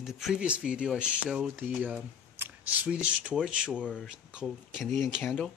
in the previous video, I showed the um, Swedish torch or called Canadian candle,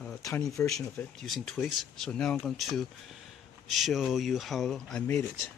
a tiny version of it using twigs. So now I'm going to show you how I made it.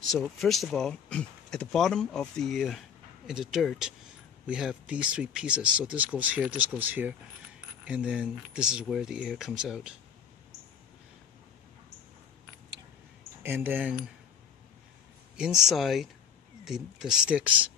So first of all, at the bottom of the uh, in the dirt, we have these three pieces. So this goes here, this goes here, and then this is where the air comes out. And then inside the, the sticks,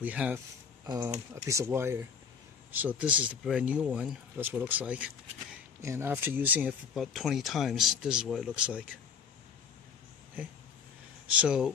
we have um, a piece of wire. So this is the brand new one. That's what it looks like. And after using it about 20 times, this is what it looks like. Okay. So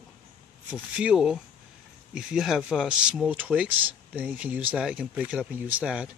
for fuel, if you have uh, small twigs, then you can use that. You can break it up and use that.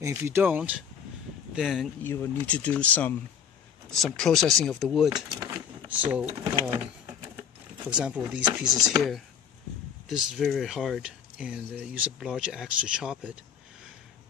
And if you don't, then you will need to do some some processing of the wood. So, um, for example, these pieces here, this is very, very hard and uh, use a large axe to chop it.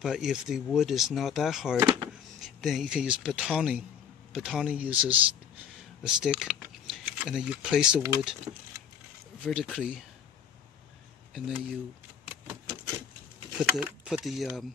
But if the wood is not that hard, then you can use batoning. Batoning uses a stick and then you place the wood vertically and then you put the put the um,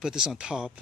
put this on top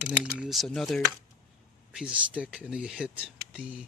and then you use another piece of stick and then you hit the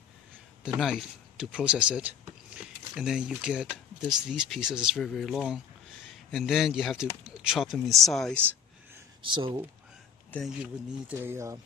the knife to process it and then you get this these pieces is very very long. And then you have to chop them in size. So then you would need a uh,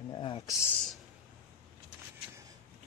an axe.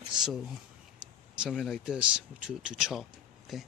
So something like this to, to chop okay?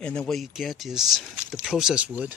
And then what you get is the processed wood.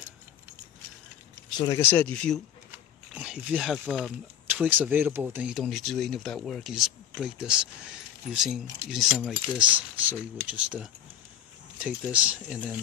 So like I said if you if you have um, twigs available then you don't need to do any of that work. You just break this using using something like this. So you would just uh, take this and then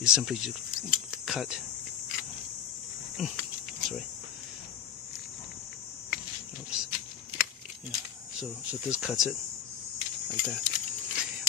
you simply just cut. Sorry. Oops. Yeah. So so this cuts it like that.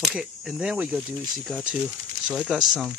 Okay, and then what you gotta do is you got to. So I got some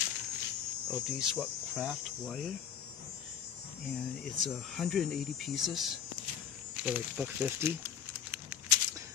of these what craft wire, and it's a 180 pieces for like buck fifty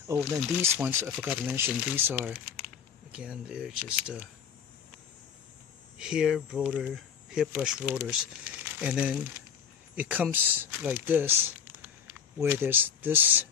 Oh, then these ones, I forgot to mention, these are, again, they're just uh, hair rotor, hairbrush rotors. And then it comes like this, where there's this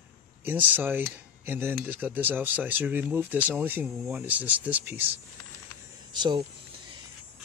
inside and then it's got this outside. So you remove this, the only thing we want is just this piece. So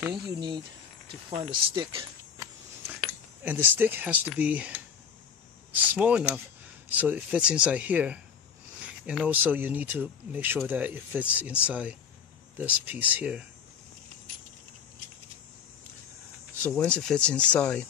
then you need to find a stick. And the stick has to be small enough so it fits inside here and also you need to make sure that it fits inside this piece here. So once it fits inside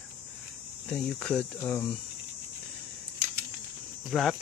then you could um, wrap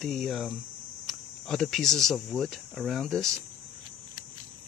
the um, other pieces of wood around this.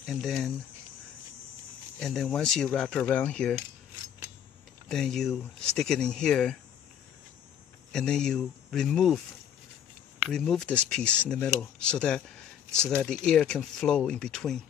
And then and then once you wrap around here then you stick it in here. And then you remove remove this piece in the middle so that so that the air can flow in between.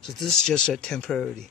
So this is just a temporary.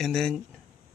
And then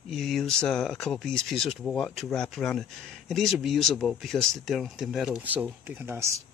you use uh, a couple of these pieces to, to wrap around it. And these are reusable because they're, they're metal, so they can last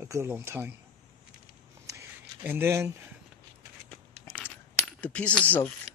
a good long time. And then the pieces of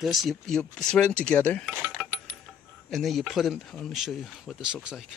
this, you, you thread them together, and then you put them, let me show you what this looks like.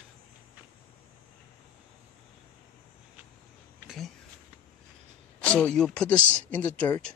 So you put this in the dirt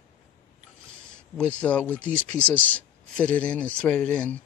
with uh, with these pieces fitted in and threaded in,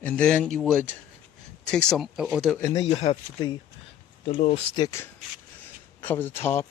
and then you would take some, or the, and then you have the the little stick cover the top.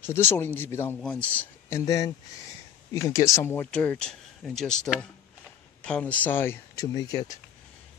So this only needs to be done once, and then you can get some more dirt and just uh, on the side to make it,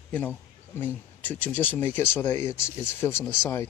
you know, I mean, to, to just to make it so that it it fills on the side,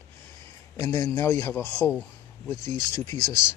and then now you have a hole with these two pieces,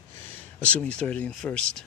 assuming you it in first.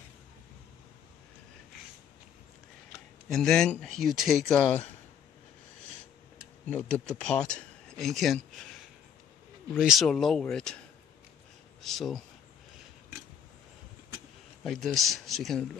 And then you take uh, you know, dip the pot and you can raise or lower it. So, like this, so you can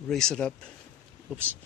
raise it up. Oops,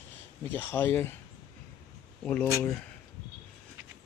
make it higher or lower,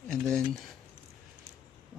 and then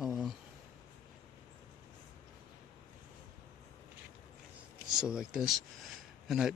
uh, so like this. And I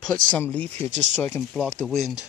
put some leaf here just so I can block the wind.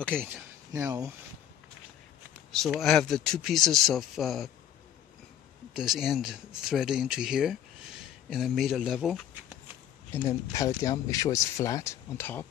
Okay now so I have the two pieces of uh, this end threaded into here and I made a level and then pat it down make sure it's flat on top.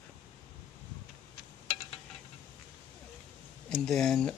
And then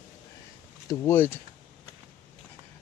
the wood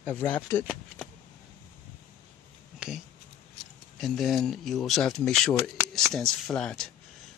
I've wrapped it and then you also have to make sure it stands flat.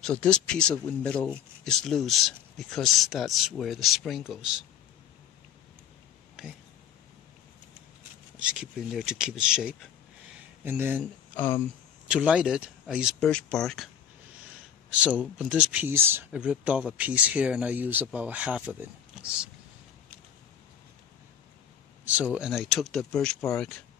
So this piece of metal is loose because that's where the spring goes. Okay. Just keep it in there to keep its shape. And then um, to light it I use birch bark. So on this piece I ripped off a piece here and I use about half of it. So and I took the birch bark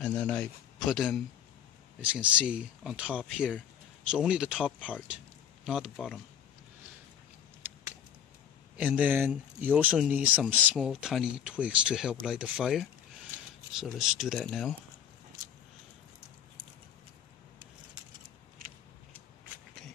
and then I put them as you can see on top here. So only the top part not the bottom. And then you also need some small tiny twigs to help light the fire. So let's do that now. Okay.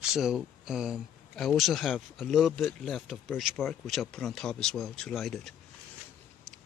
So um, I also have a little bit left of birch bark which I'll put on top as well to light it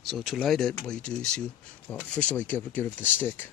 so to light it what you do is you well first of all you get rid of the stick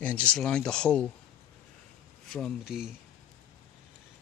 and just line the hole from the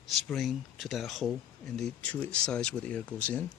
spring to that hole and the two sides where the air goes in.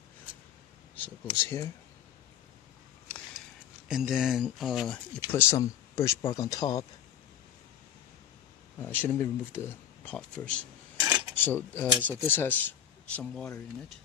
So it goes here. And then uh, you put some birch bark on top. Uh, shouldn't be remove the pot first. So, uh, so this has some water in it.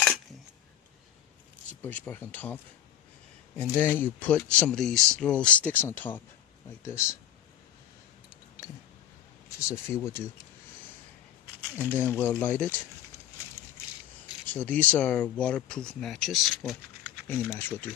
Okay. It's birch bark on top. And then you put some of these little sticks on top, like this. Okay. Just a few will do and then we'll light it. So these are waterproof matches, or any match will do.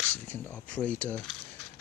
So you can operate a,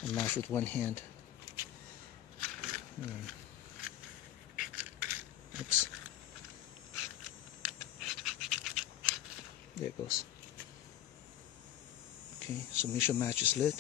a match with one hand. Hmm. Oops. There it goes. Okay, so make sure match is lit.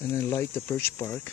And then light the birch bark.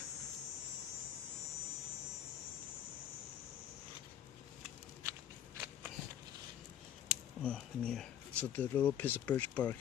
oh, here. So the little piece of birch bark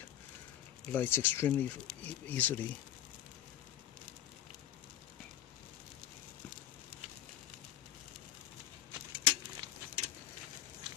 lights extremely e easily.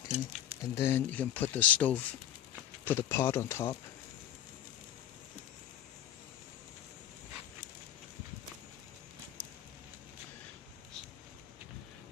Okay, and then you can put the stove, put the pot on top.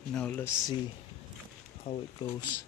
Now let's see how it goes.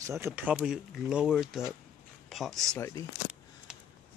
So I could probably lower the pot slightly.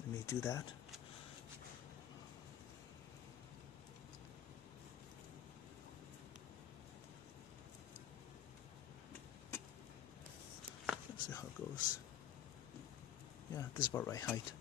Let me do that. Let's see how it goes. Yeah, this is about right height.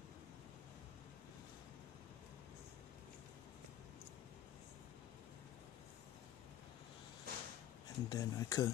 And then I could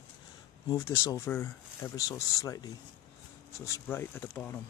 move this over ever so slightly so it's right at the bottom.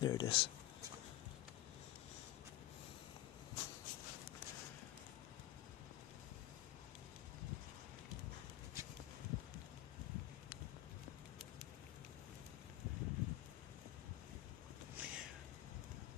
There it is.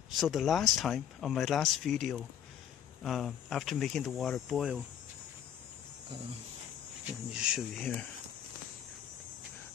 So the last time on my last video, uh, after making the water boil, um, let me just show you here.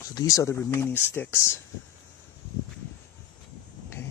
So these are the remaining sticks. Okay.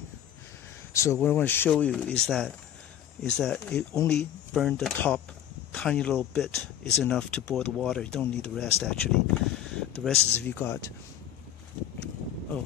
So what I want to show you is that is that it only burned the top tiny little bit is enough to boil the water. You don't need the rest actually. The rest is if you got oh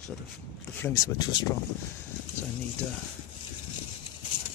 so the, the flame is a bit too strong. So I need uh,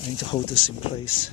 I need to hold this in place.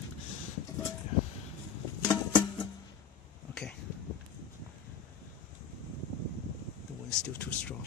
it's still too strong.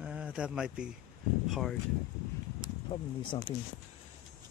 Uh, that might be hard. Probably need something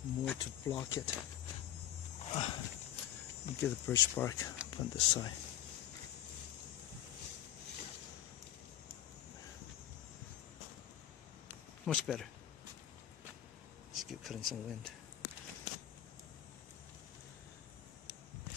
more to block it. Uh, get the birch bark up on this side. Much better. Just keep cutting some wind.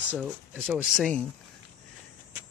So, as I was saying,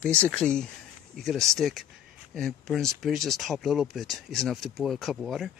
basically, you get a stick and it burns bridges top a little bit is enough to boil a cup of water.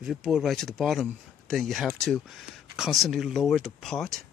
If you boil right to the bottom, then you have to constantly lower the pot.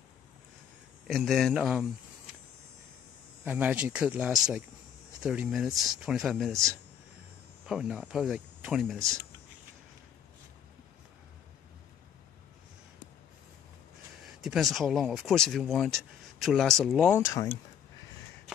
And then um, I imagine it could last like 30 minutes, 25 minutes. Probably not, probably like 20 minutes. Depends on how long. Of course, if you want to last a long time,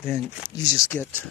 then you just get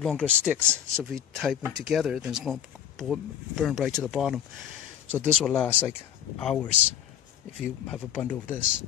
longer sticks. So if we type them together, then it's going to burn right to the bottom. So this will last like hours if you have a bundle of this.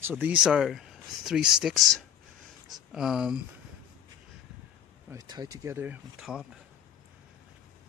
So these are three sticks um, I tied together on top,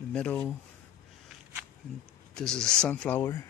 the middle, and this is a sunflower.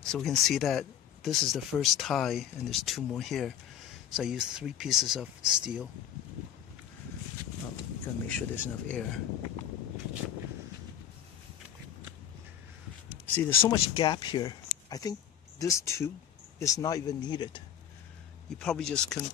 So we can see that this is the first tie and there's two more here. So I use three pieces of steel. Oh, gotta make sure there's enough air. See, there's so much gap here. I think this tube is not even needed. You probably just can,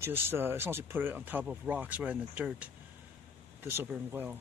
just uh, as long as you put it on top of rocks right in the dirt, this will burn well.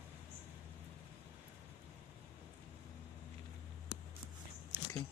Okay,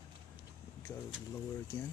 go lower again.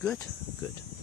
Good, good.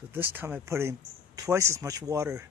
So this time I put in twice as much water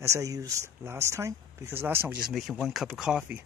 as I used last time because last time I was just making one cup of coffee.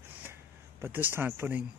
But this time I'm putting,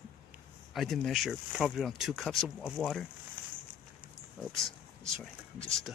I didn't measure, probably around two cups of, of water. Oops, sorry, I'm just uh,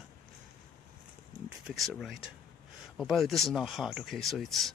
fix it right. Oh, by the way, this is not hot. Okay, so it's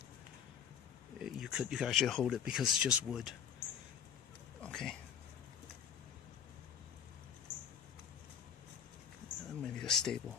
you could you could actually hold it because it's just wood. Okay. Maybe it's stable.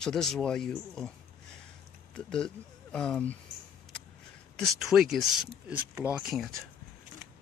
So this is why you, oh, the, the um, this twig is is blocking it.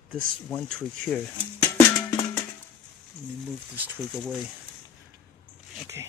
This one twig here. Let me move this twig away. Okay.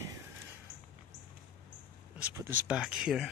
Let's put this back here.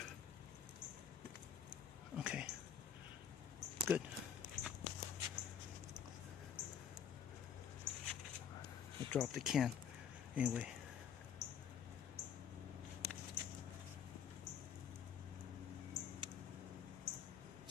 Okay. Good. I dropped the can. Anyway.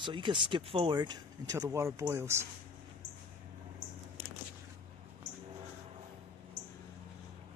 So you can skip forward until the water boils.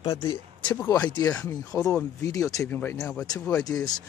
But the typical idea, I mean, although I'm videotaping right now, but typical idea is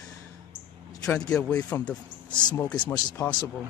trying to get away from the smoke as much as possible.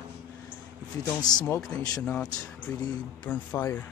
If you don't smoke, then you should not really burn fire.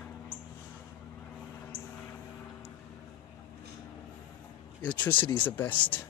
Electricity is the best.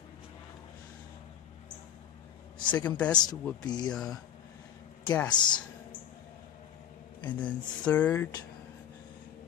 Second best would be uh, gas. And then third,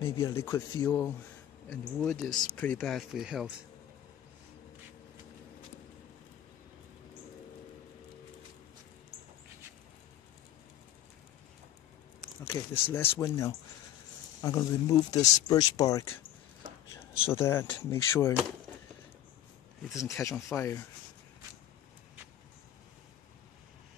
maybe a liquid fuel. And wood is pretty bad for your health. Okay, there's less wind now. I'm going to remove this birch bark so that make sure it doesn't catch on fire.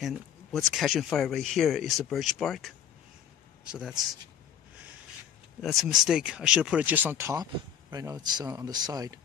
And what's catching fire right here is the birch bark. So that's that's a mistake. I should have put it just on top. Right now it's uh, on the side.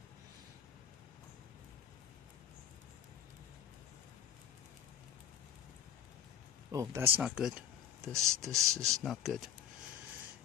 Oh, that's not good. This this is not good.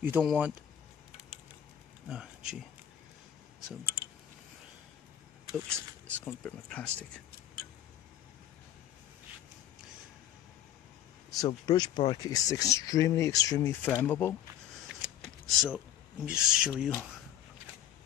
You don't want. Ah, oh, gee. So, oops, it's going to break my plastic. So birch bark is extremely, extremely flammable. So let me just show you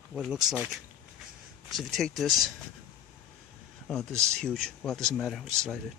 what it looks like. So if you take this, oh, this is huge. Well, it doesn't matter. We slide it.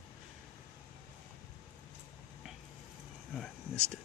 All right, missed it.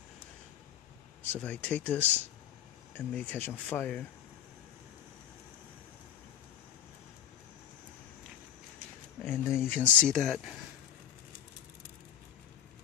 So if I take this and make it catch on fire, and then you can see that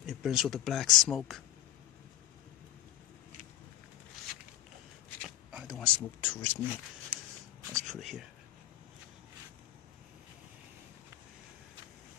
it burns with the black smoke. I don't want smoke towards me. Let's put it here.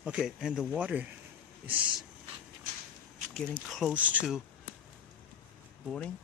Okay, and the water is getting close to boiling.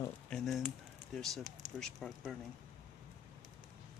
Oh, and then there's a birch bark burning.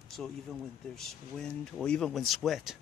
So even when there's wind, or even when it's wet,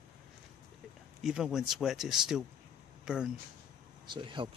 even when it's wet, it's still burn. So it helped.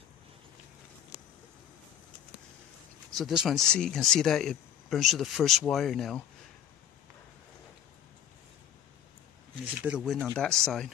So this one, see, you can see that it burns through the first wire now. And there's a bit of wind on that side.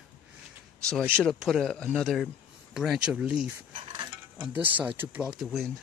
So I should have put a, another branch of leaf on this side to block the wind.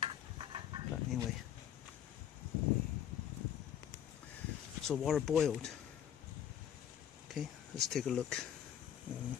But anyway. So water boiled. Okay, let's take a look. Uh,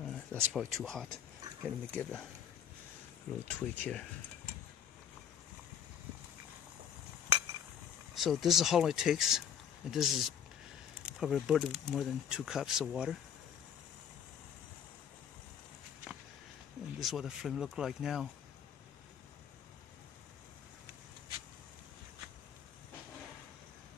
uh, that's probably too hot. Okay, let me get a little twig here. So this is how long it takes. And this is probably a bit more than two cups of water. And this is what the flame look like now.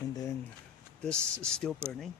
and then this is still burning?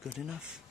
Good enough